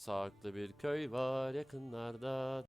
Saklı bir köy var yakınlarda.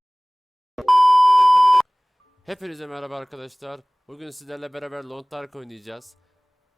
Hepinize merhaba arkadaşlar. Bugün sizlerle beraber Long oynayacağız.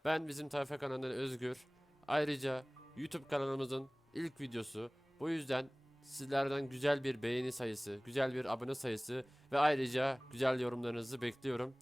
Ben bizim tayfa kanalından Özgür. Ayrıca YouTube kanalımızın ilk videosu. Bu yüzden sizlerden güzel bir beğeni sayısı, güzel bir abone sayısı ve ayrıca güzel yorumlarınızı bekliyorum.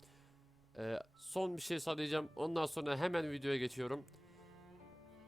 Ee, son bir şey söyleyeceğim. Ondan sonra hemen videoya geçiyorum.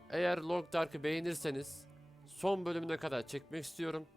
Eğer Long Dark'ı beğenirseniz son bölümüne kadar çekmek istiyorum.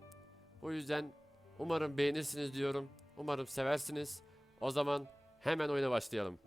Bu yüzden umarım beğenirsiniz diyorum. Umarım seversiniz. O zaman hemen oyuna başlayalım.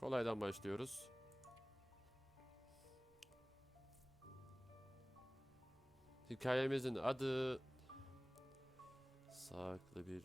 Kolaydan başlıyoruz. Hikayemizin adı Saklı bir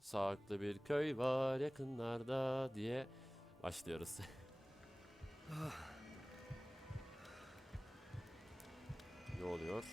Saklı bir köy var yakınlarda diye başlıyoruz. Ne oluyor?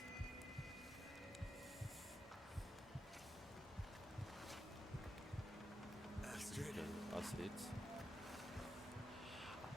Astrid.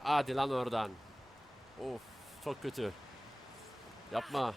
Hadi lan oradan. Of çok kötü. Yapma.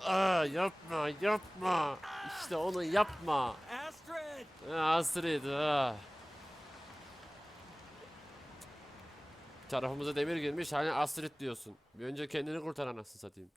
Aa, yapma yapma. İşte onu yapma. Astrid! Astrid. ah. Tarafımıza demir girmiş hani Astrid diyorsun. Bir önce kendini kurtar anasını satayım.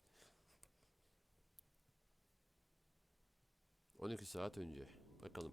12 saat önce. Bakalım.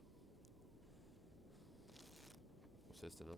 O sesten al.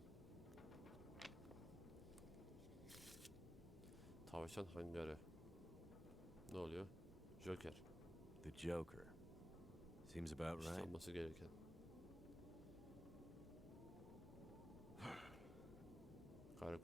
Tavşan hangarı. Ne oluyor? Joker. The Joker. Seems about İşte right. olması gereken.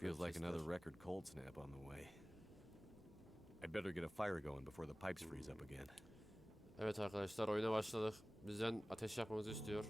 Feels like another record cold snap on the way. I'd better get a fire going before the pipes freeze up again. Evet arkadaşlar oyuna başladık. Bizden ateş yapmamızı istiyor.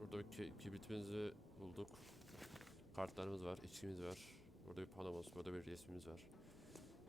Burada bir ki- kibritimizi bulduk. Kartlarımız var, içkimiz var. Burada bir panomuz, burada bir resmimiz var.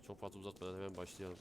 Çok fazla uzatmadan hemen başlayalım.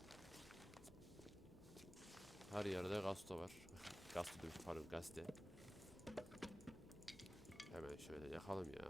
Her yerde gasto var. gasto demiş pardon gazete. Hemen şöyle yakalım ya.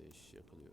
Ateş yakılıyor.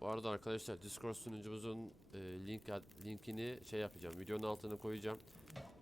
Bu arada arkadaşlar Discord sunucumuzun e, link linkini şey yapacağım. Videonun altına koyacağım.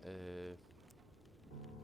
E,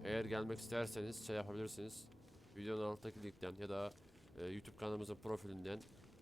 eğer gelmek isterseniz şey yapabilirsiniz. Videonun altındaki linkten ya da e, YouTube kanalımızın profilinden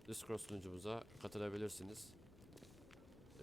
Discord sunucumuza katılabilirsiniz.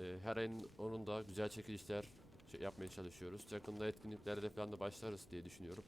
E, her ayın onun da güzel çekilişler şey yapmaya çalışıyoruz. Yakında etkinliklerde falan da başlarız diye düşünüyorum.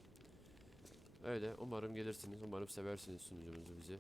Öyle. Umarım gelirsiniz. Umarım seversiniz sunucumuzu bizi.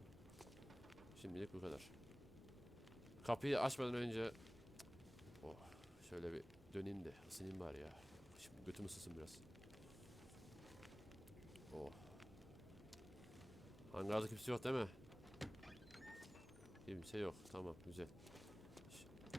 Şimdilik bu kadar. Kapıyı açmadan önce oh, şöyle bir döneyim de ısınayım bari ya. Şimdi götüm ısısın biraz. Oh. Hangarda kimse yok değil mi? Kimse yok. Tamam güzel.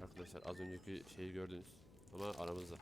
Arkadaşlar az önceki şeyi gördünüz. Ama aramızda.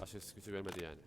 Başka sıkıntı vermedi yani.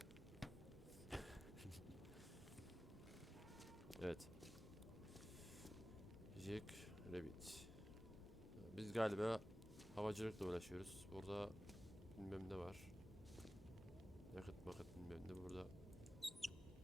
Evet. Jack Rabbit. Biz galiba havacılıkla uğraşıyoruz. Burada bilmem ne var. Yakıt makıt bilmem ne burada.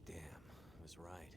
Damn, I was right.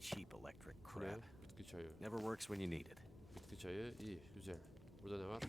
Cheap electric crap. Bitki çayı. Never works when you need it. Bitki çayı iyi, güzel. Burada ne var?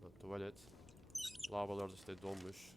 Ha, tuvalet. Lavabolar da işte donmuş.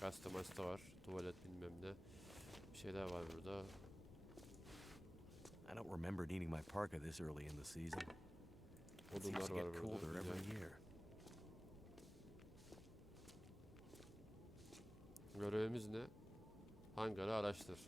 Gazete var. Tuvalet bilmem ne. Bir şeyler var burada. I don't remember needing my parka this early in the season. It seems to get colder every year. Görevimiz ne? Hangarı araştır.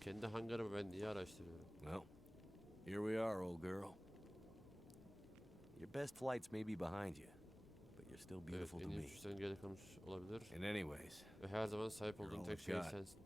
Kendi hangarımı ben niye araştırıyorum? Well, here we are, old girl. Your best flights may be behind you, but you're still Evet, beautiful to en iyi me. uçuştan geri kalmış olabilir. And anyways, Ve her zaman sahip olduğun tek şey sensin.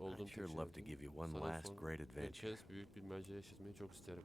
Olduğun I'd sure love to give you one last great adventure. kez büyük bir macera yaşatmayı çok isterim.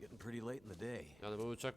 Getting pretty late in the day. Yani bu uçak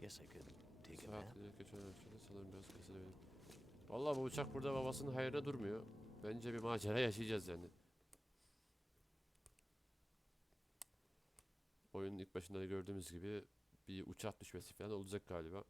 Guess I could take a nap. saat ölçüde sanırım biraz kesilebilir. Vallahi bu uçak burada babasının hayrına durmuyor. Bence bir macera yaşayacağız yani. oyunun ilk başında da gördüğümüz gibi bir uçak düşmesi falan olacak galiba.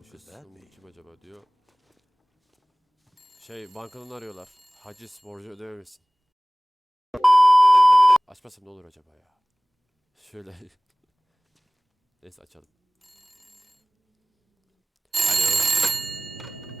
Uyanmışız. Could that "Hmm, be?" Kim acaba diyor. Şey bankadan arıyorlar. Haciz borcu ödememişsin. Açmasam ne olur acaba ya? Şöyle. Neyse açalım. Alo.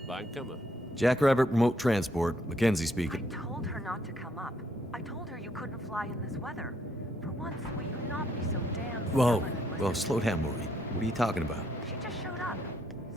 Banka mı? Jackrabbit Remote Transport, Mackenzie I speaking. told her not to come up. I told her you couldn't fly in this weather. For once, will you not be so damn Whoa, stubborn whoa, slow down, Maureen. What are you talking about? She just showed up.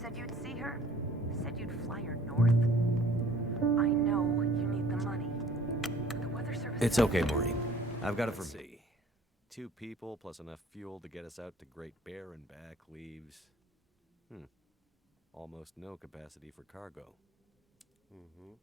Said you'd see her. Said you'd fly her north. I know you need the money. The weather service. It's okay, Maureen. I've got it from me. Two people plus enough fuel to get us out to Great Bear and back leaves. Hmm. Almost no capacity for cargo. Hı-hı.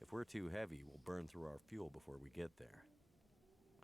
If we're too heavy, we'll burn through our fuel before we get there.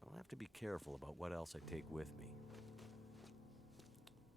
I'll have to be careful about what else I take with me.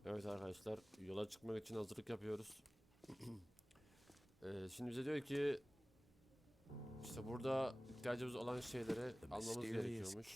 Evet arkadaşlar yola çıkmak için hazırlık yapıyoruz. Ee, şimdi bize diyor ki işte burada ihtiyacımız olan şeyleri almamız gerekiyormuş.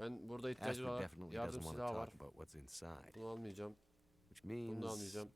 Ben burada ihtiyacım definitely yardım silahı var. Bunu almayacağım. Bunu da almayacağım.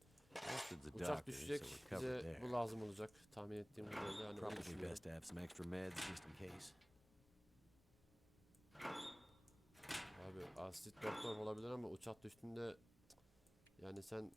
Uçak düşecek. Bize bu lazım olacak. Tahmin ettiğim bu yönde. Hani öyle Probably düşünüyorum. Abi asit doktor olabilir ama uçak düştüğünde yani sen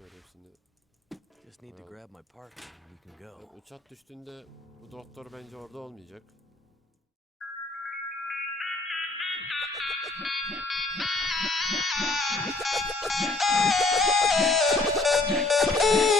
şöyle şimdi Just need to grab my partner and we can go. uçak düştüğünde bu doktor bence orada olmayacak.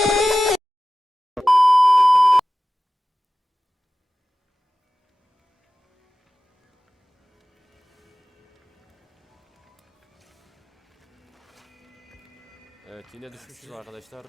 düşmüşüz arkadaşlar.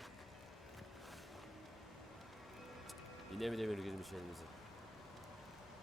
Yine mi demir girmiş elimize?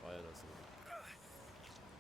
Vay anasını.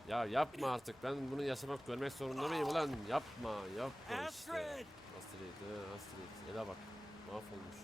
Ya yapma artık. Ben bunu yaşamak, görmek zorunda mıyım ulan? Yapma, yapma işte. Astrid! Astrid, he, Astrid. Ele bak. Mahvolmuş.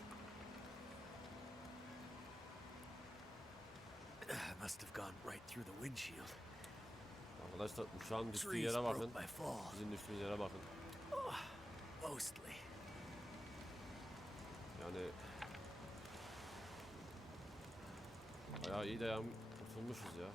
Must have gone right through the windshield. Arkadaşlar uçağın düştüğü yere bakın. Bizim düştüğümüz yere bakın. mostly. Yani Bayağı iyi dayan kurtulmuşuz ya.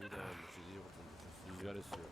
İyi dayanmışız, iyi kurtulmuşuz. Rüzgar esiyor.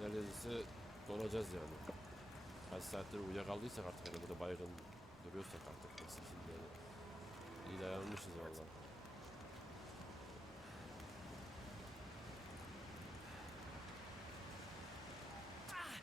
Neredeyse donacağız yani. Kaç saattir uyuyakaldıysak artık hani burada baygın duruyorsak artık nasıl şimdi yani. İyi dayanmışız valla.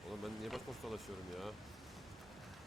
Oğlum ben niye boş boş dolaşıyorum ya?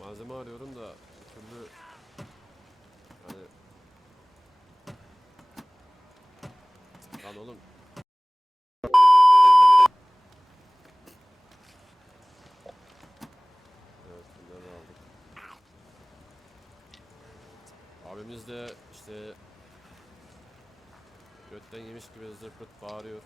Malzeme arıyorum da bir türlü hani Lan oğlum. Evet bunları aldık. Abimiz de işte Götten yemiş gibi zırpıt bağırıyor.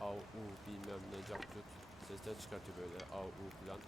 Av u bilmem ne cap cut Sesler çıkartıyor böyle av u filan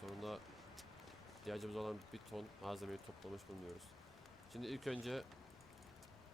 sonunda ihtiyacımız olan bir ton malzemeyi toplamış bulunuyoruz. Şimdi ilk önce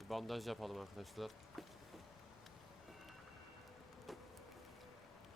bir bandaj yapalım arkadaşlar.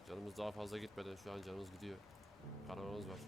Canımız daha fazla gitmeden şu an canımız gidiyor. Kanamamız var.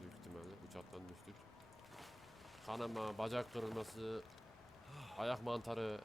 Büyük ihtimalle uçaktan düştük. Kanama, bacak kırılması, ayak mantarı.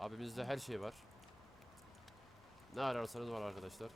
Abimizde her şey var. Ne ararsanız var arkadaşlar.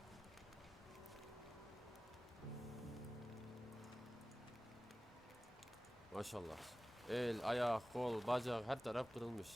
Maşallah. El, ayak, kol, bacak her taraf kırılmış.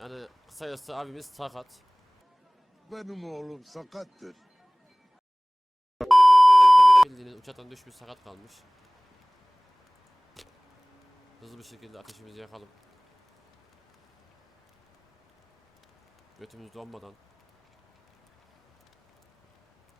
Yani kısacası abimiz sakat. Benim oğlum sakattır. Bildiğiniz uçaktan düşmüş sakat kalmış. Hızlı bir şekilde ateşimizi yakalım. Götümüz donmadan.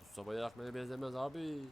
Bu sobaya yakmaya benzemez abi.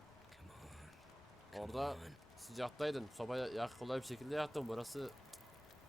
Orada sıcaktaydın. Sobaya yak kolay bir şekilde yaktın. Burası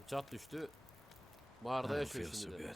uçak düştü. Mağarada yaşıyor şimdi de.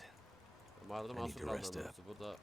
Mağarada mahsur kaldı. Burada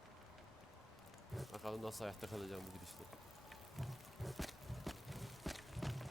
Bakalım nasıl hayatta kalacağım bu gidişle.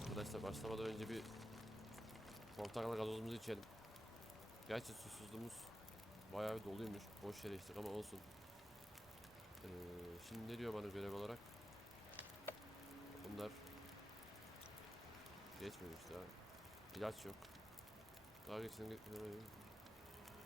Arkadaşlar başlamadan önce bir portakal gazozumuzu içelim. Gerçi susuzluğumuz bayağı bir doluymuş. Boş yere içtik ama olsun. Ee, şimdi ne diyor bana görev olarak? Bunlar geçmemiş daha. İlaç yok. Daha geçinden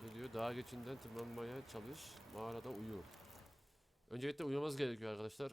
ne diyor? Daha geçinden tırmanmaya çalış, mağarada uyu. Öncelikle uyumamız gerekiyor arkadaşlar.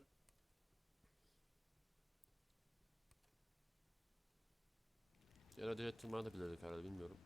Ya da direkt tırmanabilirdik herhalde bilmiyorum.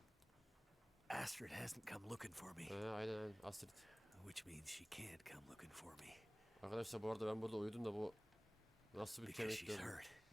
Astrid hasn't come looking for me, Ee, aynen aynen Astrid. which means she can't come looking for me Arkadaşlar bu arada ben burada uyudum da bu nasıl bir kemiktir,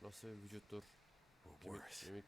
nasıl bir vücuttur, or worse. I'd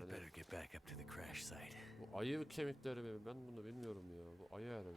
Hani- better get back up to the crash site. Bu ayı kemikleri mi? Ben bunu bilmiyorum ya. Bu ayı herhalde.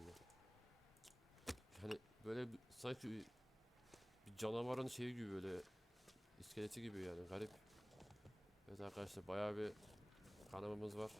Yani böyle bir- sanki bir, bir canavarın şeyi gibi böyle iskeleti gibi yani garip. Evet arkadaşlar bayağı bir kanamamız var.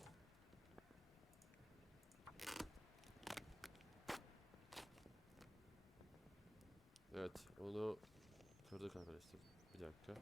Evet onu kırdık arkadaşlar. Bir dakika.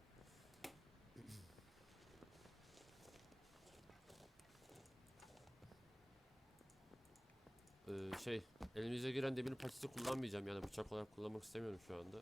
Ee, şey elimize giren demir paçası kullanmayacağım yani bıçak olarak kullanmak istemiyorum şu anda.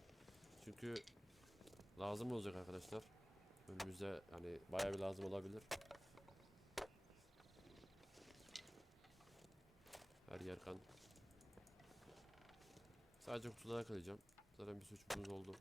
Çünkü lazım olacak arkadaşlar. Önümüzde hani bayağı bir lazım olabilir. Her yer kan. Sadece kutulara kıracağım. Zaten bir suçumuz oldu.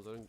Zaten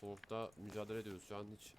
soğukta mücadele ediyoruz. Şu an hiç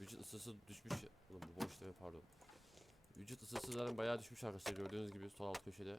vücut ısısı düşmüş. Ulan bu boş deme pardon. Vücut ısısı zaten bayağı düşmüş arkadaşlar gördüğünüz gibi sol alt köşede.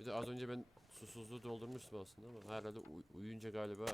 Bir de az önce ben susuzluğu doldurmuştum aslında ama herhalde uy- uyuyunca galiba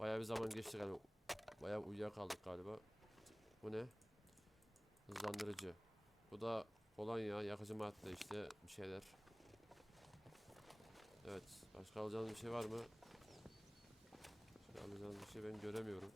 bayağı bir zaman geçti galiba. Bayağı uyuyakaldık galiba. Bu ne? Hızlandırıcı. Bu da kolonya, yakıcı madde işte bir şeyler. Evet. Başka alacağınız bir şey var mı? Alacağınız bir şey ben göremiyorum.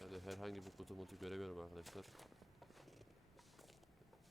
Yani herhangi bir kutu mutu göremiyorum arkadaşlar.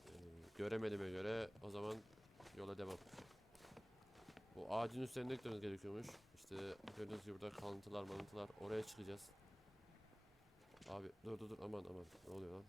Ee, göremediğime göre o zaman yola devam. Bu ağacın üstlerine gitmemiz gerekiyormuş. İşte gördüğünüz gibi burada kalıntılar malıntılar oraya çıkacağız. Abi dur dur dur aman aman ne oluyor lan?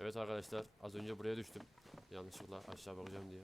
Evet arkadaşlar az önce buraya düştüm. Yanlışlıkla aşağı bakacağım diye.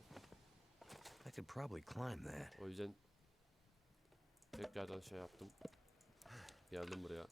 I could probably climb that. O yüzden tekrardan şey yaptım. Geldim buraya.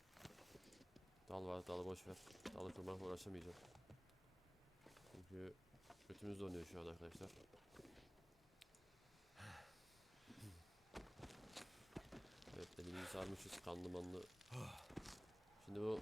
Dal var, dalı boş ver. Dalı kırmakla uğraşamayacağım. Çünkü götümüz donuyor şu an arkadaşlar. Evet elimizi sarmışız kanlı manlı. Şimdi bu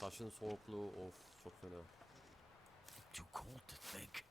taşın soğukluğu of çok fena. Too cold to think.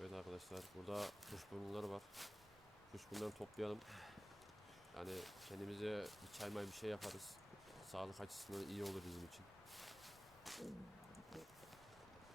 Evet arkadaşlar burada kuşburnuları var. Kuşburnuları toplayalım. Yani kendimize bir çay may bir şey yaparız. Sağlık açısından iyi olur bizim için.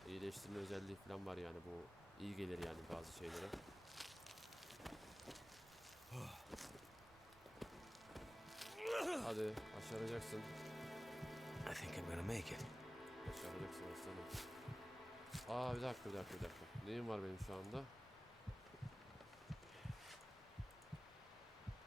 İyileştirme özelliği falan var yani bu iyi gelir yani bazı şeylere. Hadi başaracaksın. I think I'm gonna make it. Başaracaksın aslanım. Aa bir dakika bir dakika bir dakika. Neyim var benim şu anda?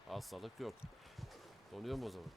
Hastalık yok. Donuyor mu o zaman?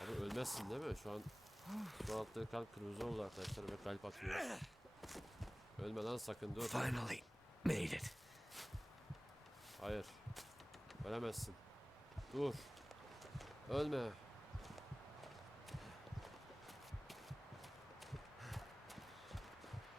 Abi ölmezsin değil mi? Şu an şu altta kalp kırmızı oldu arkadaşlar ve kalp atıyor. Ölme lan sakın dur. Finally made it. Hayır. Ölemezsin. Dur. Ölme.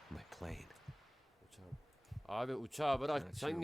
My plane. Uçağı. Abi uçağı bırak. Sen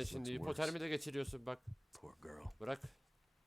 us şimdi? Hipotermi de geçiriyorsun bak. Poor girl. Bırak.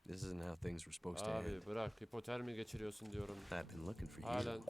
This isn't how things were supposed to end. Abi bırak. Hipotermi geçiriyorsun diyorum. I've been looking for you. Halen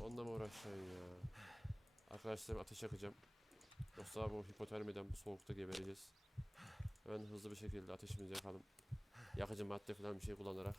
onunla mı uğraşacaksın ya? Arkadaşlarım ateş yakacağım. Yoksa bu hipotermiden bu soğukta gebereceğiz. Hemen hızlı bir şekilde ateşimizi yakalım. Yakıcı madde falan bir şey kullanarak.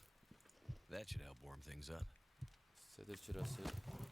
That should help warm things up. Sedir çırası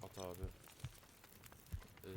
at abi. Ee,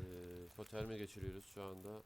hipotermi geçiriyoruz şu anda.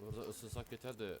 Burada ısınsak yeter de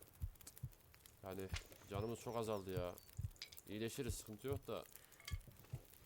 yani canımız çok azaldı ya. İyileşiriz sıkıntı yok da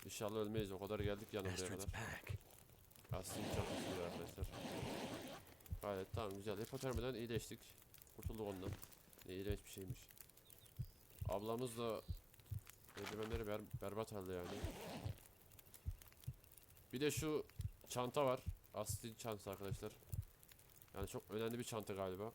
İnşallah ölmeyiz o kadar geldik Astrid's kadar. Aslında çok iyi arkadaşlar. Gayet tamam güzel. Hipotermiden iyileştik. Kurtulduk ondan. Ne iğrenç bir şeymiş. Ablamız da eldivenleri ber, berbat halde yani. Bir de şu çanta var. Asli çanta arkadaşlar. Yani çok önemli bir çanta galiba.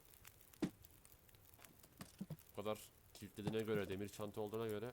Bu kadar kilitlediğine göre, demir çanta olduğuna göre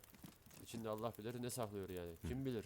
içinde Allah bilir ne saklıyor yani. Kim bilir?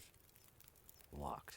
Locked.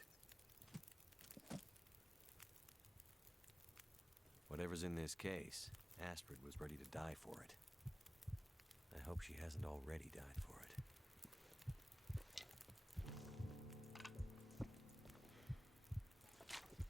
Whatever's in this case, Astrid was ready to die for it. Hope she hasn't already died for it.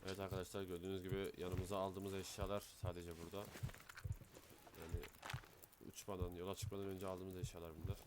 Evet arkadaşlar gördüğünüz gibi yanımıza aldığımız eşyalar sadece burada. Yani uçmadan, yola çıkmadan önce aldığımız eşyalar bunlar.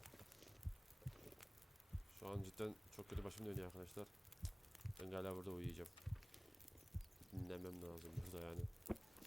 Şu an cidden çok kötü başım dönüyor arkadaşlar. Ben galiba burada uyuyacağım. Dinlenmem lazım burada yani.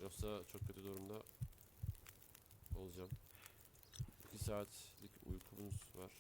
Yoksa çok kötü durumda olacağım. 2 saatlik uykumuz var.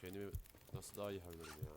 Kendimi nasıl daha iyi hallederim ya.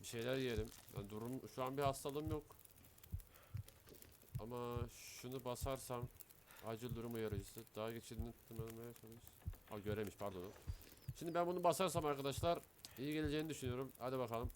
Bir şeyler yiyelim. Ben durum şu an bir hastalığım yok. Ama şunu basarsam acil durum uyarıcısı daha geçidini tırmanmaya çalış. Aa göremiş pardon. Şimdi ben bunu basarsam arkadaşlar iyi geleceğini düşünüyorum. Hadi bakalım.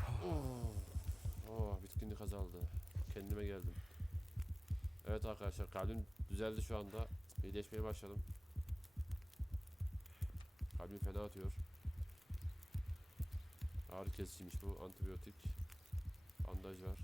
Oh, oh bitkinlik azaldı. Kendime geldim. Evet arkadaşlar kalbim düzeldi şu anda. İyileşmeye başladım. Kalbim fena atıyor. Ağrı kesiciymiş bu. Antibiyotik. Bandaj var.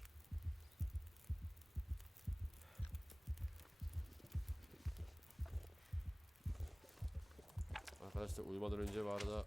Arkadaşlar uyumadan önce bu arada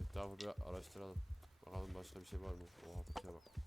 etrafı bir araştıralım. Bakalım başka bir şey var mı? Oha kutuya bak.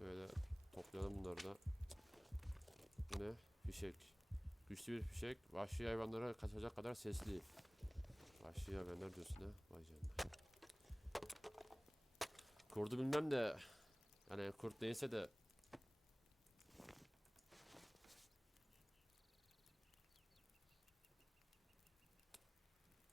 Şöyle toplayalım bunları da. Bu ne? Fişek. Güçlü bir fişek. Vahşi hayvanlara kaçacak kadar sesli. Vahşi hayvanlar diyorsun ha? Vay canına. Kurdu bilmem de hani kurt neyse de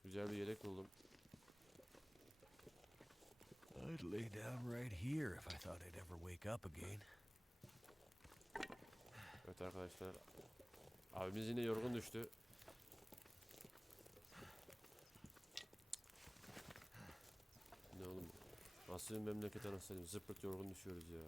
Güzel bir yelek buldum. I'd lay down right here if I thought I'd ever wake up again. Evet arkadaşlar. Abimiz yine yorgun düştü. Ne oğlum? Nasıl bir memleket anasını zıpırt yorgun düşüyoruz ya.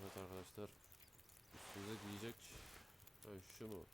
Evet arkadaşlar. Üstünüze giyecek. Ha, şu mu?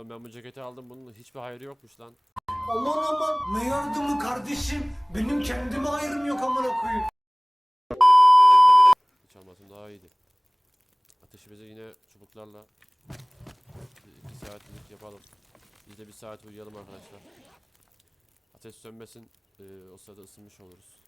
Oğlum ben bu ceketi aldım bunun hiçbir hayrı yokmuş lan. Aman aman ne yardımı kardeşim. Benim kendime ayrım yok amına koyayım. Hiç almasam daha iyiydi. Ateşimizi yine çubuklarla bir iki saatlik yapalım. Biz de bir saat uyuyalım arkadaşlar. Ateş sönmesin. eee, o sırada ısınmış oluruz.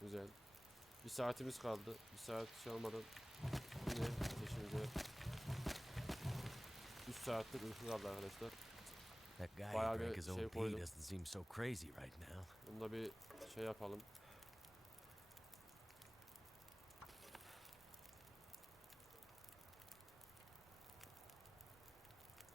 Güzel. Bir saatimiz kaldı. Bir saat şey olmadan yine ateşimize 3 saatlik uyku kaldı arkadaşlar. That guy Bayağı bir şey koydum. doesn't seem so crazy right now. Bunda bir şey yapalım.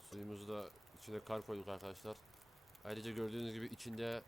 Suyumuzu da içine kar koyduk arkadaşlar. Ayrıca gördüğünüz gibi içinde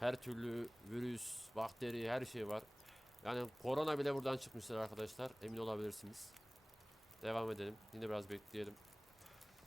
her türlü virüs, bakteri, her şey var. Yani korona bile buradan çıkmıştır arkadaşlar. Emin olabilirsiniz. Devam edelim. Yine biraz bekleyelim.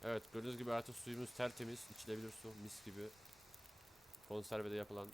Evet gördüğünüz gibi artık suyumuz tertemiz. içilebilir su. Mis gibi. Konservede yapılan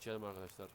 İçelim arkadaşlar.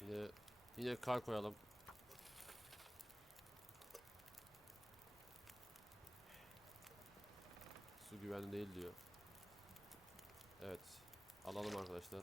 Yine yine kar koyalım. Su güvenli değil diyor. Evet. Alalım arkadaşlar.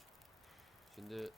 Şimdi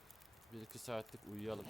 1-2 saatlik uyuyalım.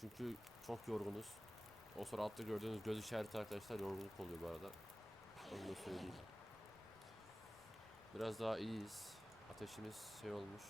Çünkü çok yorgunuz. O sonra altta gördüğünüz göz işareti arkadaşlar yorgunluk oluyor bu arada. Onu da söyleyeyim. Biraz daha iyiyiz. Ateşimiz şey olmuş.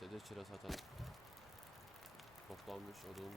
Sede çıra zaten toplanmış odun.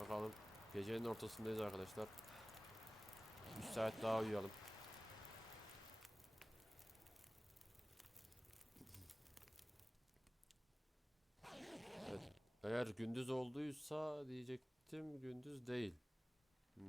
Bakalım. Gecenin ortasındayız arkadaşlar. 3 saat daha uyuyalım. Evet. Eğer gündüz olduysa diyecektim gündüz değil. Hmm.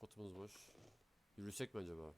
Kutumuz boş. Yürüsek mi acaba?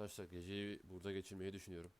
Arkadaşlar geceyi burada geçirmeyi düşünüyorum.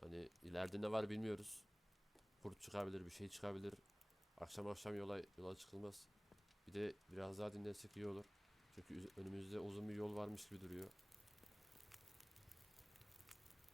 Hani ileride ne var bilmiyoruz. Kurt çıkabilir, bir şey çıkabilir. Akşam akşam yola yola çıkılmaz. Bir de biraz daha dinlensek iyi olur. Çünkü üz- önümüzde uzun bir yol varmış gibi duruyor.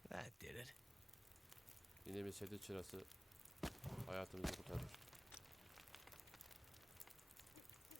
That did it. Yine bir sede çırası hayatımızı kurtarır.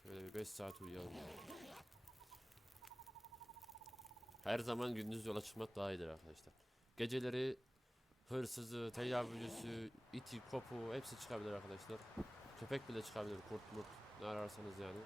Böyle bir 5 saat uyuyalım. yani. Her zaman gündüz yola çıkmak daha iyidir arkadaşlar. Geceleri hırsızı, tecavüzcüsü, iti, kopu hepsi çıkabilir arkadaşlar. Köpek bile çıkabilir, kurt murt ne ararsanız yani.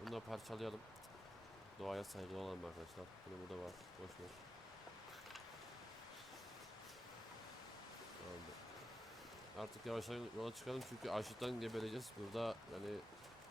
Bunu da parçalayalım. Doğaya saygılı olalım arkadaşlar. Bunu burada var. Boş ver. Artık yavaş yola çıkalım çünkü açlıktan gebeleceğiz. Burada yani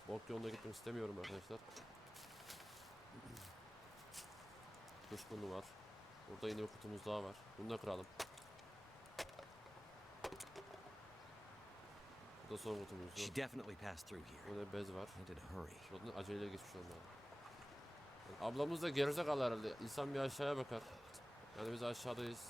bok yoluna gitmek istemiyorum arkadaşlar. Kuşburnu var. Burada yine bir kutumuz daha var. Bunu da kıralım. Bu da son kutumuz. She definitely passed through here. Burada bez var. I did hurry. Şuradan aceleyle geçmiş olmalı. Yani ablamız da gerizekalı herhalde. İnsan bir aşağıya bakar. Yani biz aşağıdayız.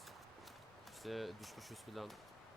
İşte düşmüşüz filan.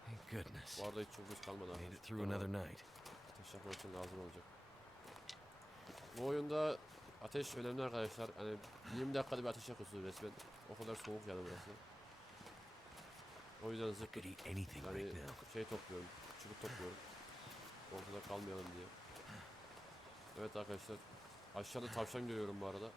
Thank goodness. Bu arada hiç çubuğumuz kalmadı. Made it through another night. Yapmak için lazım olacak. Bu oyunda ateş önemli arkadaşlar. Hani 20 dakikada bir ateş yakıyorsunuz resmen. O kadar soğuk yani burası. O yüzden I zıp could eat anything yani şey topluyorum. Çubuk topluyorum. Ortada kalmayalım diye. Evet arkadaşlar. Aşağıda tavşan görüyorum bu arada.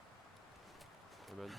Hemen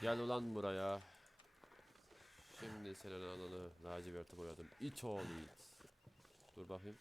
Gel ulan buraya. Şimdi senin ananı laciverte boyadım. İt oğlu it. Dur bakayım.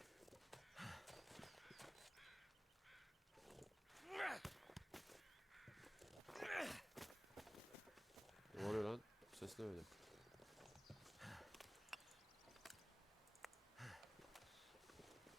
Ne oluyor lan? Bu ses ne öyle?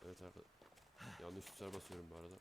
Evet arkadaşlar. Yanlış tuşlara basıyorum bu arada.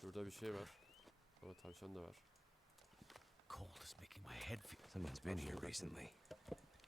Şurada bir şey var. Ama tavşan da var. Cold is making my head feel. Someone's been here recently.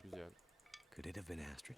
Güzel. Could it have been Astrid?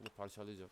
Bunu parçalayacağım.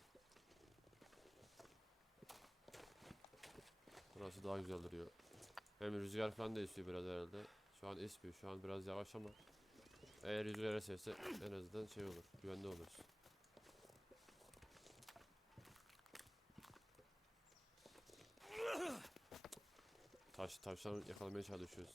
Burası daha güzel duruyor. Hem rüzgar falan da esiyor biraz herhalde. Şu an esmiyor. Şu an biraz yavaş ama eğer rüzgar eserse en azından şey olur. Güvende oluruz. Taş, tavşan yakalamaya çalışıyoruz.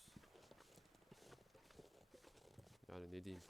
Yani ne diyeyim.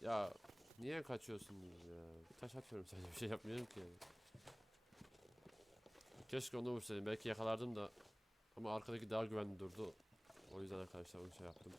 Ya niye kaçıyorsunuz ya? Taş atıyorum sadece bir şey yapmıyorum ki yani. Keşke onu vursaydım belki yakalardım da ama arkadaki daha güvenli durdu. O yüzden arkadaşlar onu şey yaptım.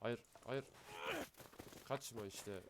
Hayır, hayır. Kaçma işte.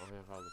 Aha yakaladım.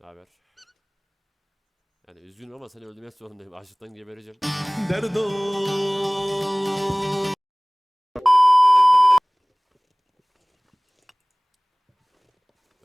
Ne haber? Yani üzgünüm ama seni öldürmek zorundayım. Açlıktan gebereceğim.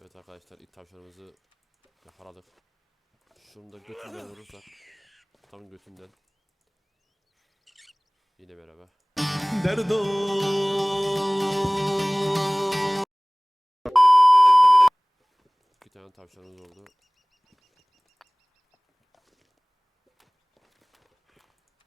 Evet arkadaşlar ilk tavşanımızı yakaladık. Şunu da götünden vurursak. Tam götünden. Yine merhaba. İki tane tavşanımız oldu.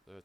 Evet.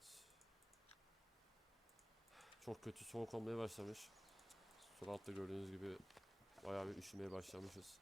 Çok kötü soğuk olmaya başlamış. Sol altta gördüğünüz gibi bayağı bir üşümeye başlamışız.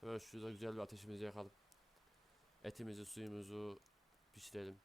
Hemen şurada güzel bir ateşimizi yakalım. Etimizi, suyumuzu pişirelim.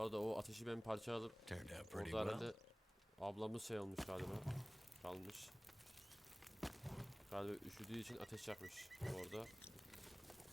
Arada o ateşi ben parçaladım. Orada herhalde ablamız şey olmuş galiba. Kalmış. Galiba üşüdüğü için ateş yakmış orada.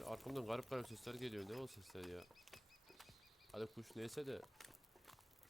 Arkamdan garip garip sesler geliyor. Ne o sesler ya? Hadi kuş neyse de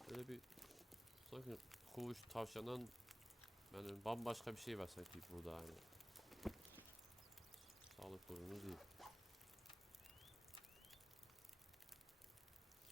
böyle bir sanki kuş tavşandan yani bambaşka bir şey var sanki burada hani. Sağlık durumumuz iyi.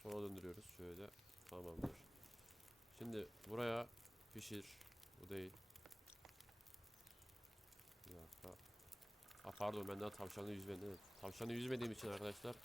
Sola döndürüyoruz şöyle. Tamamdır. Şimdi buraya pişir. Bu değil. Bir dakika. Ha pardon ben daha tavşanı yüzmedim? Tavşanı yüzmediğim için arkadaşlar.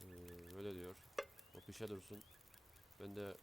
Ee, öyle diyor. O pişe dursun. Ben de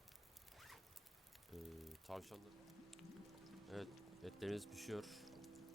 ee, tavşanla Evet etlerimiz pişiyor.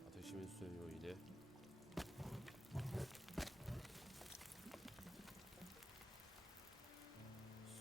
Ateşimiz sönüyor yine.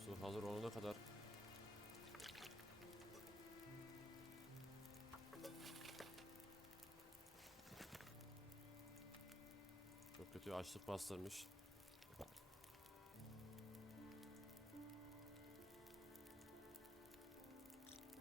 Su hazır olana kadar Çok kötü açlık bastırmış.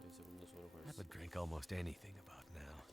Neyse bunu da sonra I koyarız. would drink almost anything about now.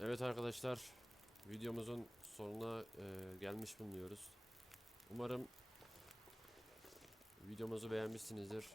Evet arkadaşlar, videomuzun sonuna e, gelmiş bulunuyoruz. Umarım videomuzu beğenmişsinizdir.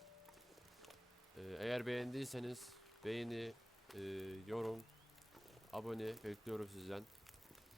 E, eğer beğendiyseniz beğeni, e, yorum, abone bekliyorum sizden.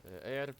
E, eğer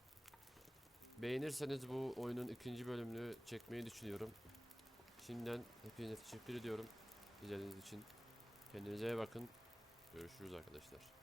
beğenirseniz bu oyunun ikinci bölümünü çekmeyi düşünüyorum. Şimdiden hepinize teşekkür ediyorum izlediğiniz için. Kendinize iyi bakın. Görüşürüz arkadaşlar.